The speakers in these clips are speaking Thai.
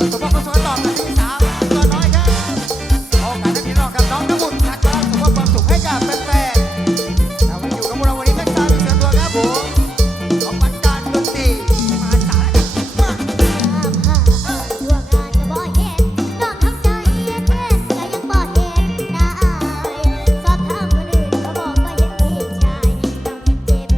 สมบูรณ์ก็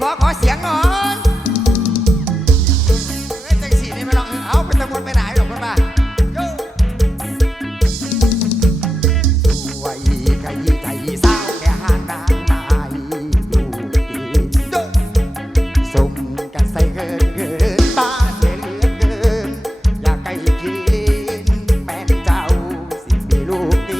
บอ想我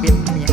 เป็นเมีย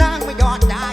นางไม่ยอดได้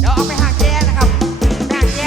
เดี๋ยวเอาไปหาแกนะครับหาแก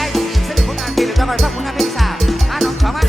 สนิทผลงานเพลงหรือจะไปสักผลงานเพลงสาวหาน้องเข้ามา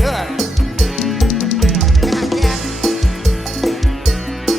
เออไปหาแก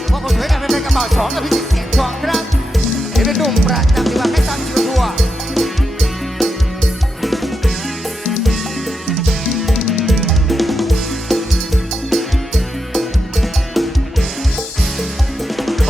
พวกคนสวยกันไปเป็นกระเป๋าสองกับพี่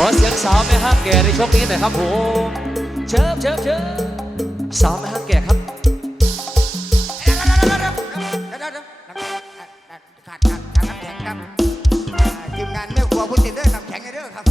ขอเสียงสาวแม่ห้างแก่ในช่วงนี้หน่อยครับผมเชิบเชิบเชิบสาวแม่ห้างแก่ครับขาดขาดขาดน้ำแข็งครับทีมงานไม่ครัวพุ่นติดเด้อน้ำแข็งเด้อครับ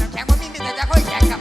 น้ำแข็งมันมีมีแต่จะค่อยแข็งครับ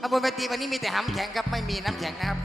ขบวนเวทีวันนี้มีแต่ห้ำแข็งครับไม่มีน้ำแข็งนะครับ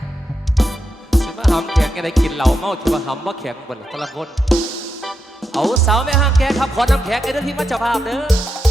สิมาหำแข็งกันได้กินเหล่าเมาถือว่หำว่าแข็งบนแต่ละคนเอาสาวแม่ห้างแกครับขอน้ำแข็งไอ้เรื่อที่มาจับภาพเด้อ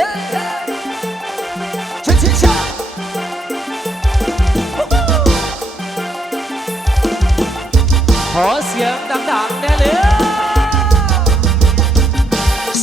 ขอเสียงดังๆแน่เลย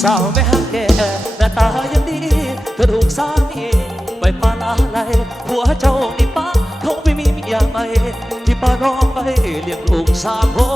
สาวไม่หักแก่หน้าตายังดีเธอถูกสามีไปปาลาไหหัวเจ้านี่าเขาไม่มีเมียใหม่ที่ป้าน้องไปเลี้ยงลูกสามคน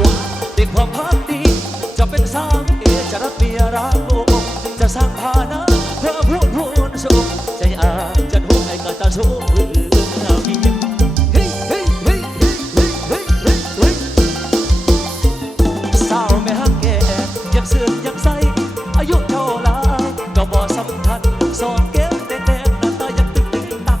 บอสัมคัญสอนเก็บแต่แต่น้ำตายังตึงตึงตัง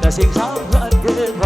แต่สิ่งสำคัญเรื่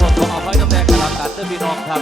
ขอขออภัยน้ำแดงกระลังกันเด้อพี่น้องครับ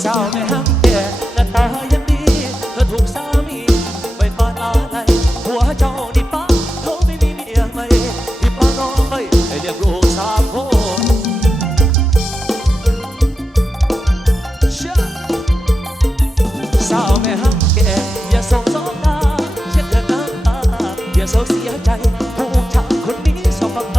เช้าไม่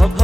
ভক্ত